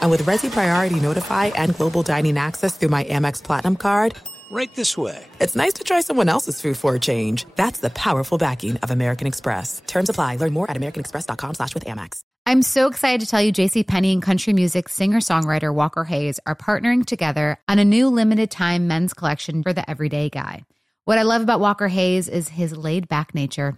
And with Resi Priority Notify and Global Dining Access through my Amex Platinum card, Right this way. it's nice to try someone else's food for a change. That's the powerful backing of American Express. Terms apply. Learn more at americanexpress.com slash with Amex. I'm so excited to tell you JC Penney and country music singer-songwriter Walker Hayes are partnering together on a new limited time men's collection for the everyday guy. What I love about Walker Hayes is his laid back nature.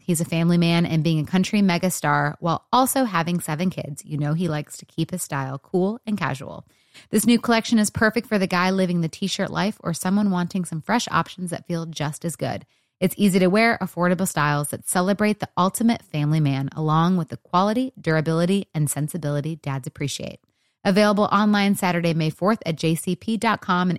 He's a family man and being a country megastar while also having seven kids. You know he likes to keep his style cool and casual. This new collection is perfect for the guy living the t-shirt life or someone wanting some fresh options that feel just as good. It's easy to wear, affordable styles that celebrate the ultimate family man, along with the quality, durability, and sensibility dads appreciate. Available online Saturday, May 4th at jcp.com and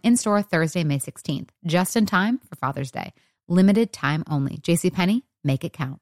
in store Thursday, May 16th, just in time for Father's Day. Limited time only. JCPenney, make it count.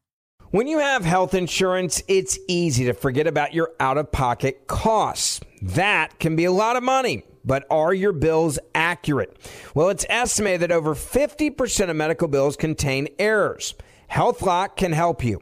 When you have health insurance, it's easy to forget about your out of pocket costs. That can be a lot of money, but are your bills accurate? Well, it's estimated that over 50% of medical bills contain errors. HealthLock can help you.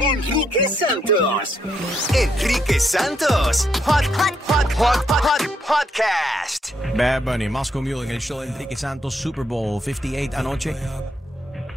Enrique Santos. Enrique Santos. Hot, hot, hot, hot, hot, podcast. Bad Bunny, Moscow Mule en el show de Enrique Santos, Super Bowl 58 anoche.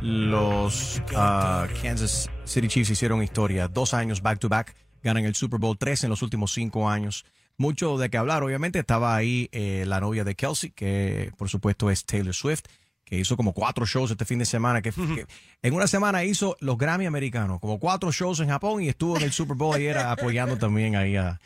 Los ah, Kansas City Chiefs hicieron historia. Dos años back to back. Ganan el Super Bowl, tres en los últimos cinco años. Mucho de qué hablar, obviamente. Estaba ahí eh, la novia de Kelsey, que por supuesto es Taylor Swift, que hizo como cuatro shows este fin de semana. Que, que en una semana hizo los Grammy americanos, como cuatro shows en Japón y estuvo en el Super Bowl ayer apoyando también ahí a,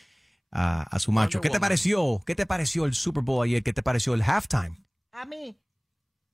a- a su macho. ¿Qué te pareció? ¿Qué te pareció el Super Bowl ayer? ¿Qué te pareció el halftime? A mí.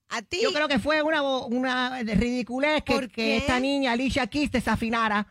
¿A ti? Yo creo que fue una, una ridiculez que, ¿Por que esta niña Alicia Keys desafinara.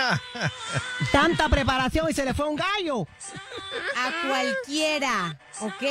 Tanta preparación y se le fue un gallo. A cualquiera, ¿ok?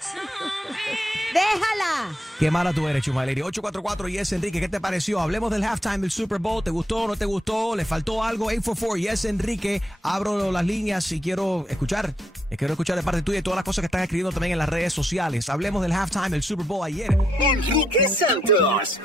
Déjala. Qué mala tú eres, Chumaleri. 844 Yes Enrique, ¿qué te pareció? Hablemos del halftime del Super Bowl. ¿Te gustó no te gustó? ¿Le faltó algo? 844 Yes Enrique. Abro las líneas y quiero escuchar. Quiero escuchar de parte tuya y todas las cosas que están escribiendo también en las redes sociales. Hablemos del halftime del Super Bowl ayer. Enrique Santos.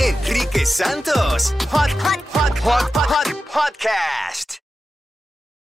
Enrique Santos. Hot, hot, hot, hot, hot, hot podcast.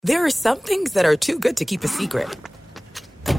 There are some things that are too good to keep a secret.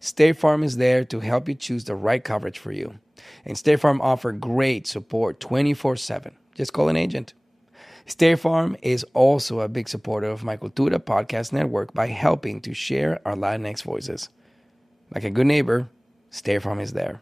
State Farm is there to help you choose the right coverage for you. And State Farm offer great support 24/7. Just call an agent. State Farm is also a big supporter of My Cultura podcast network by helping to share our Latinx voices. Like a good neighbor, State Farm is there.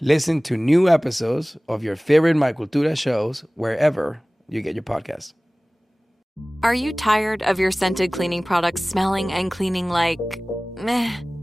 Listen to new episodes of your favorite My Cultura shows wherever you get your podcasts. Are you tired of your scented cleaning products smelling and cleaning like meh?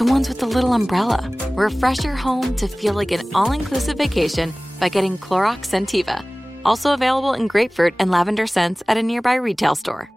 The ones with the little umbrella. Refresh your home to feel like an all inclusive vacation by getting Clorox Sentiva. Also available in grapefruit and lavender scents at a nearby retail store.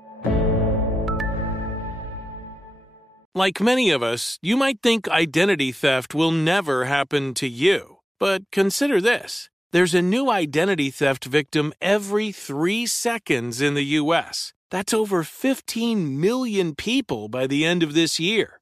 Like many of us, you might think identity theft will never happen to you. But consider this there's a new identity theft victim every three seconds in the U.S. That's over 15 million people by the end of this year,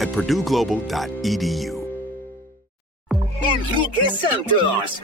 at purdueglobal.edu. Enrique Santos.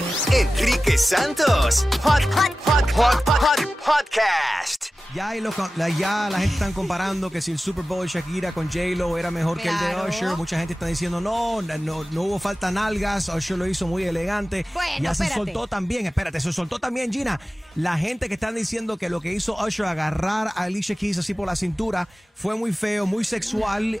Enrique Santos. Hot, hot, hot, hot, hot, podcast. Ya, y lo- la, ya la gente están comparando que si el Super Bowl de Shakira con J-Lo era mejor que el de Usher. Mucha gente está diciendo no, no, no hubo falta nalgas. Usher lo hizo muy elegante. Bueno, ya se soltó también, espérate, se soltó también Gina. La gente que están diciendo que lo que hizo Usher agarrar a Alicia Keys así por la cintura fue muy feo, muy sexual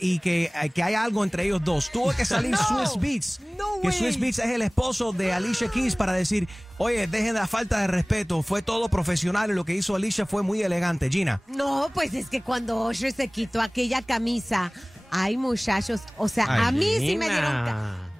y que, eh, que hay algo entre ellos dos. Tuvo que salir Swiss Beats. No que. Swiss Beats es el esposo de Alicia Keys para decir, oye, dejen la falta de respeto. Fue todo profesional y lo que hizo Alicia fue muy elegante. Gina. No, pues es que cuando Usher se quitó aquella camisa, ay muchachos, o sea, Ay, a mí sí me dieron...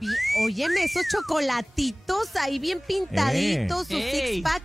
Óyeme, esos chocolatitos ahí bien pintaditos, su Ey. six pack.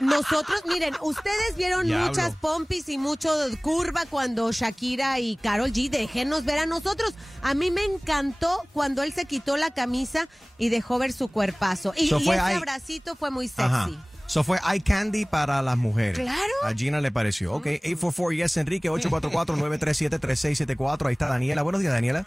Nosotros, miren, ustedes vieron Diablo. muchas pompis y mucho curva cuando Shakira y Carol G, déjenos ver a nosotros. A mí me encantó cuando él se quitó la camisa y dejó ver su cuerpazo. Y, So y fue ese ahí- abracito fue muy sexy. Ajá. Eso fue eye candy para las mujeres. Claro. A Gina le pareció. Ok, 844 yes Enrique, 844-937-3674. Ahí está Daniela. Buenos días, Daniela.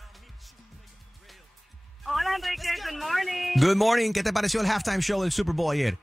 Hola Enrique, good morning. Good morning. ¿Qué te pareció el halftime show del Super Bowl ayer?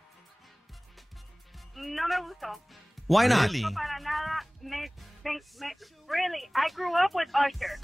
No me gustó. Why not? No para nada. Me, me, me- really, I grew up with Usher.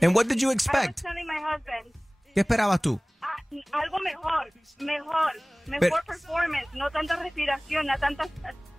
And what did you I was expect? telling my husband, ¿Qué esperabas tú? Algo mejor, mejor, mejor Pero- performance, no tanta respiración, no tanta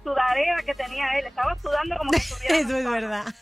sudadera que tenía él. Estaba sudando como que estuviera. Eso es verdad.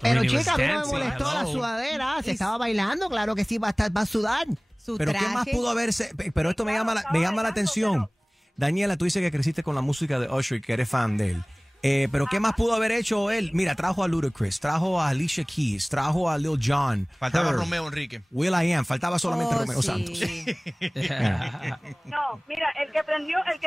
Pero chica, a mí no me molestó la sudadera. Se estaba bailando, claro que sí, va a, estar, va a sudar. Su Pero ¿qué más traje. pudo haberse? pe- Pero esto me llama la, me llama la atención. Daniela, tú dices que creciste con la música de Usher y que eres fan de él. Eh, pero ¿qué más pudo haber hecho él? Mira, trajo a Ludacris, trajo a Alicia Keys, trajo a Lil Jon. Faltaba Her, Romeo Enrique. Will I Am, faltaba solamente Oh, Romeo sí. Santos. No, mira, el que prendió, el que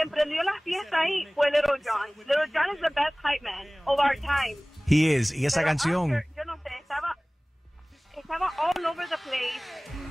emprendió la fiesta ahí fue Little John. Little John is the best hype man of our time. He is, y esa Pero canción. Usher, yo no sé, estaba, estaba all over the place.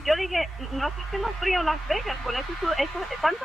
Yo dije, no está haciendo frío en Las Vegas con eso, eso, tanto.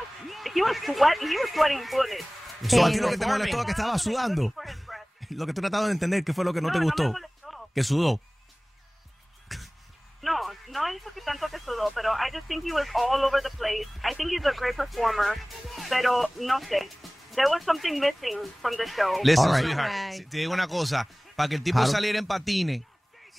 He was sweat, he was sweating bullets. So, a ti lo que te molestó que estaba sudando. Lo que tú tratado de entender, ¿qué fue lo que no, te No, no gustó? me molestó. que sudó. No, no es eso que tanto que sudó, pero I just think he was all over the place. I think he's a great performer, pero no sé. There was something missing from the show. Listen, right. sweetheart, Right. te digo una cosa. Para que el tipo Claro. saliera en patines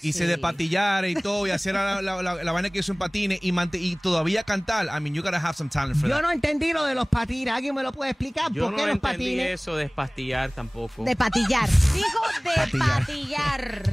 y se despatillara y todo y hacer la, la, la- la vaina que hizo en patines y, mante- y todavía cantar, I mean, you gotta have some talent for Yo that. no entendí lo de los patines. ¿Alguien me lo puede explicar? Yo ¿Por no qué los entendí patines? eso de pastillar tampoco. De patillar. Dijo de Patillar. patillar.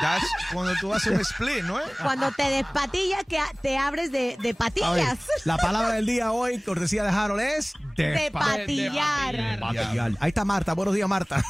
That's cuando tú haces un split, ¿no? Cuando te despatillas, que te abres de, de ver, patillas. la palabra del día hoy, cortesía de Harold, es De despa- patillar. despatillar. Ahí está Marta. Buenos días, Marta.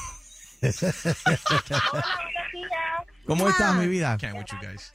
¿Cómo Ah. estás, mi vida? Can't with you guys.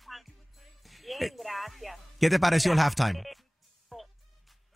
Bien, gracias. ¿Qué te pareció el halftime?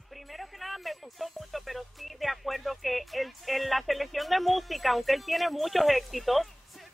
Primero que nada me gustó mucho, pero sí de acuerdo que el, el- la selección de música, aunque él tiene muchos éxitos,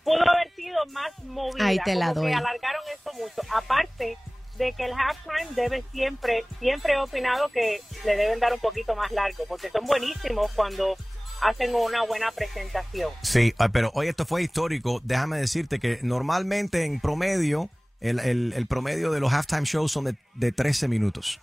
pudo haber sido más movida. Ahí te la doy. que alargaron esto mucho. Aparte de que el halftime debe siempre, siempre he opinado que le deben dar un poquito más largo, porque son buenísimos cuando hacen una buena presentación. Sí, ah, pero hoy esto fue histórico. Déjame decirte que normalmente en promedio, el, el- el promedio de los halftime shows son de, de 13 minutos.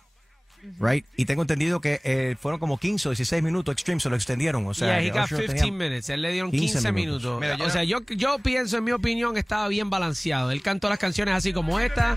Right? Y tengo entendido que eh, fueron como 15 o 16 minutos extreme, se lo extendieron. O sea, yeah, he got Usher 15 tenía- minutes. Él le dieron 15 15, minutos. minutos. Mira, yo- o sea, yo, yo pienso, en mi opinión, que estaba bien balanceado. Él cantó las canciones así como esta,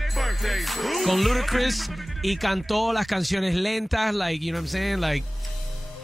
con Ludacris, y cantó las canciones lentas, like, you know what I'm saying? Like,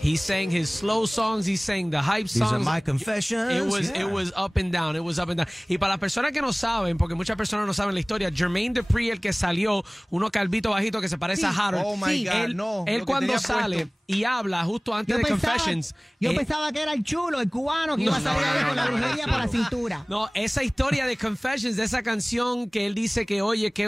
he sang his slow songs, he sang the hype These are songs. my confessions. It was, Yeah. it was up and down, it was up and down. Y para las personas que no saben, porque muchas personas no saben la historia, Jermaine Dupri, el que salió, uno calvito bajito que se parece a Harold. Oh, my God, él, no, Él cuando sale puesto. Y habla justo antes Yo de pensaba, Confessions. yo eh, pensaba que era el chulo, el cubano, que iba a No, salir no, ahí no, con la no, no, brujería no. por la cintura. No, esa historia de Confessions, de esa canción que él dice que, oye, ¿qué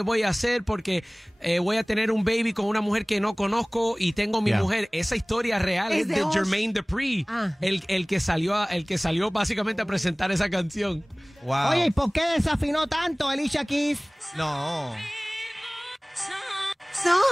voy a hacer? Porque eh, voy a tener un baby con una mujer que no conozco y tengo mi Yeah. mujer. Esa historia real Es es, de de. Jermaine Dupri, Ah. el, el que salió a- el que salió básicamente a presentar esa canción. Wow. Oye, ¿y por qué desafinó tanto Alicia Keys? no.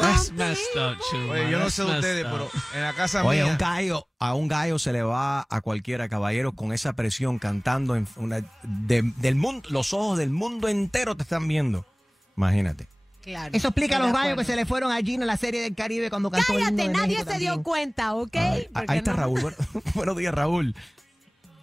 That's messed up, Chuma. Oye, yo no That's sé ustedes, up. pero en la casa Oye, a mía. un gallo, a un gallo se le va a cualquiera caballero con esa presión cantando en una de- del mundo, los ojos del mundo entero te están viendo. Imagínate. Claro. Eso explica a los gallos que se le fueron allí en la serie del Caribe cuando cantó el himno Cállate, de nadie México se dio cuenta, ¿ok? Ay, ahí está Raúl. Bueno- buenos días, Raúl.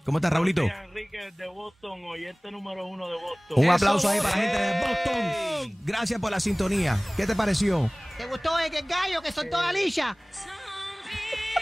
¿Cómo estás, Raulito? Enrique de Boston, oyente número uno de Boston. Un aplauso ahí para la gente de Boston. Gracias por la sintonía. ¿Qué te pareció? ¿Te gustó el el gallo que soltó a Alicia?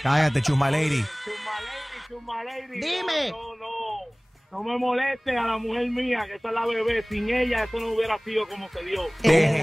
Cállate, Chuma Lady. Chumalady, Chumalady. Dime. No, no, no. No me moleste a la mujer mía, que esa es la bebé. Sin ella eso no hubiera sido como se dio. Deje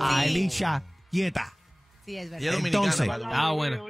a Alicia quieta. Sí, es verdad. Entonces-. Ah, bueno.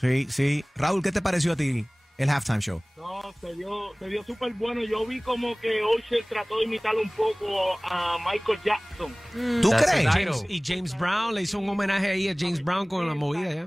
Sí, sí. Raúl, ¿qué te pareció a ti el halftime show? No, se dio, se dio súper bueno. Yo vi como que Usher trató de imitar un poco a Michael Jackson. ¿Tú That's crees? James- y James Brown le hizo un homenaje ahí a James Brown con la movida ya.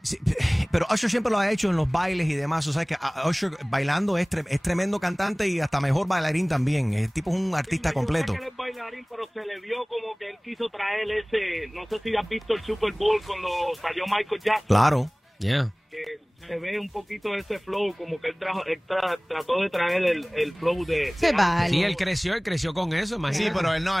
Sí, pero Usher siempre lo ha hecho en los bailes y demás. O sea que a- Usher bailando es, tre- es tremendo cantante y hasta mejor bailarín también. El tipo es un artista completo. Yo sé que él es bailarín, pero se le vio como que él quiso traer ese. No sé si has visto el Super Bowl cuando salió Michael Jackson. Claro. Yeah. que se ve un poquito ese flow, como que él, trajo, él tra- trató de traer el, el flow de... Se vale. Sí, él creció, él creció con eso, imagínate. Sí, pero él no,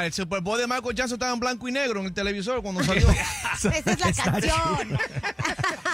el Super Bowl de Michael Jackson estaba en blanco y negro en el televisor cuando salió. Esa es la canción.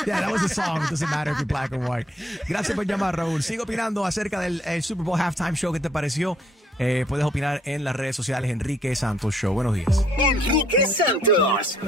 Yeah, that was a song. It doesn't matter if you're black or white. Gracias por llamar, Raúl. Sigo opinando acerca del el Super Bowl halftime show. ¿Qué te pareció? Eh, puedes opinar en las redes sociales. Enrique Santos Show. Buenos días. Enrique Santos.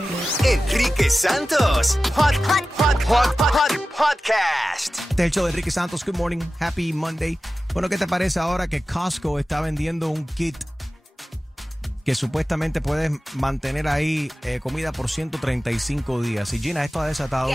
Enrique Santos. Hot, hot, hot, hot, hot, podcast. Este es el show de Enrique Santos. Good morning. Happy Monday. Bueno, ¿qué te parece ahora que Costco está vendiendo un kit que supuestamente puedes mantener ahí eh, comida por 135 días. Y Gina, esto ha desatado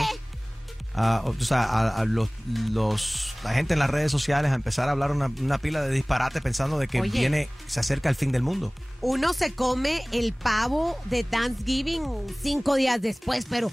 a, o sea, a, a los, los- la gente en las redes sociales a empezar a hablar una, una pila de disparate pensando de que Oye. viene, se acerca el fin del mundo. Uno se come el pavo de Thanksgiving cinco días después, pero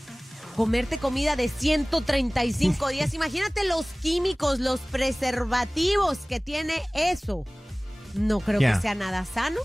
comerte comida de 135 días, imagínate los químicos, los preservativos que tiene eso. No creo que sea nada sano.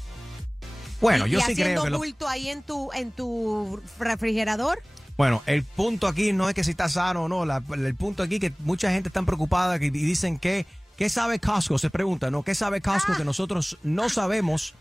Bueno, y, yo y sí haciendo creo que lo- bulto ahí en tu, en tu refrigerador. Bueno, el punto aquí no es que si está sano o no. la- el punto aquí que mucha gente está preocupada y dicen que ¿qué sabe Costco? Se pregunta, ¿no? ¿Qué sabe Costco que nosotros no sabemos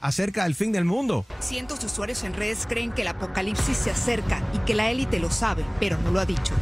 acerca del fin del mundo? Cientos de usuarios en redes creen que el apocalipsis se acerca y que la élite lo sabe, pero no lo ha dicho.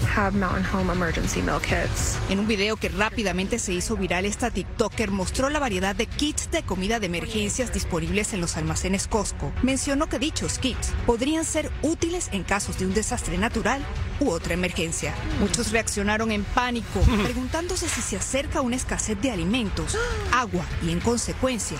En un video que rápidamente se hizo viral, esta TikToker mostró la variedad de kits de comida de emergencias disponibles en los almacenes Costco. Mencionó que dichos kits podrían ser útiles en casos de un desastre natural u otra emergencia. Muchos reaccionaron en pánico, preguntándose si se acerca una escasez de alimentos, agua y, en consecuencia,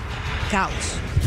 caos.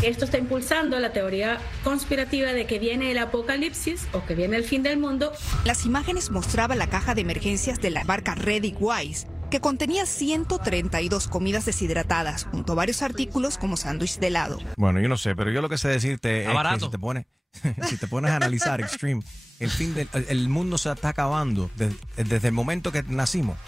Esto está impulsando la teoría conspirativa de que viene el apocalipsis o que viene el fin del mundo. Las imágenes mostraban la caja de emergencias de la barca Ready Wise, que contenía 132 comidas deshidratadas, junto a varios artículos como sándwich de helado. Bueno, yo no sé, pero yo lo que sé decirte es que si te pones, si te pones a analizar Extreme, el fin del el, el mundo se está acabando desde, desde el momento que nacimos.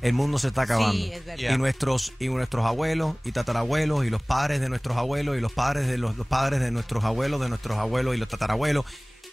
El mundo se está acabando. Sí, es verdad. y nuestros y nuestros abuelos y tatarabuelos y los padres de nuestros abuelos y los padres de los, los padres de nuestros abuelos de nuestros abuelos y los tatarabuelos,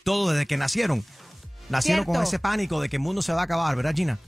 todos desde que nacieron. Nacieron con ese pánico de que el mundo se va a acabar, ¿verdad, Gina?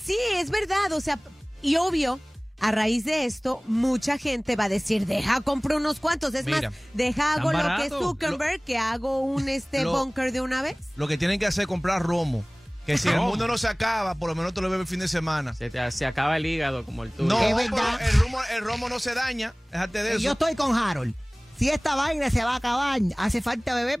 Sí, es verdad. O sea, y obvio, a raíz de esto, mucha gente va a decir, deja, compro unos cuantos. Es Mira, más, deja, hago lo que es barato. Zuckerberg, que hago un este Lo- bunker de una vez. Lo que tienen que hacer es comprar romo. Que si el mundo no se acaba, por lo menos te lo bebes el fin de semana. Se, te- se acaba el hígado como el tuyo. No, Es pero verdad. el romo, el romo no se daña. Déjate de Eh, eso. Yo estoy con Harold. Si esta vaina se va a acabar, hace falta beber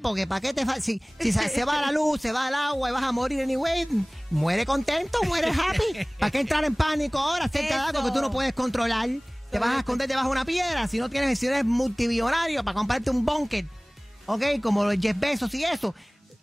porque ¿para qué te fa- si, si se, se va la luz, se va el agua y vas a morir anyway, muere contento, muere happy. ¿Para qué entrar en pánico ahora acerca de algo que tú no puedes controlar? Te vas a esconder debajo de una piedra si no tienes si eres multimillonario para comprarte un bunker. ¿Ok? Como los Jeff Bezos y eso.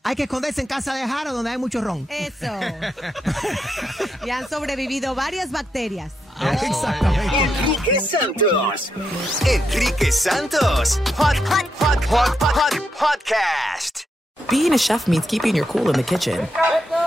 Hay que esconderse en casa de Harold donde hay mucho ron. Eso. y han sobrevivido varias bacterias. Ah. Enrique Santos. Enrique Santos. Hot, hot, hot, hot, hot, hot podcast. Being a chef means keeping your cool in the kitchen.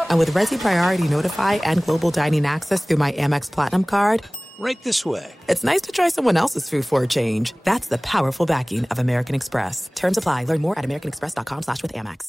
And with Resi Priority Notify and Global Dining Access through my Amex Platinum card, Right this way. it's nice to try someone else's food for a change. That's the powerful backing of American Express. Terms apply. Learn more at americanexpress.com slash with Amex.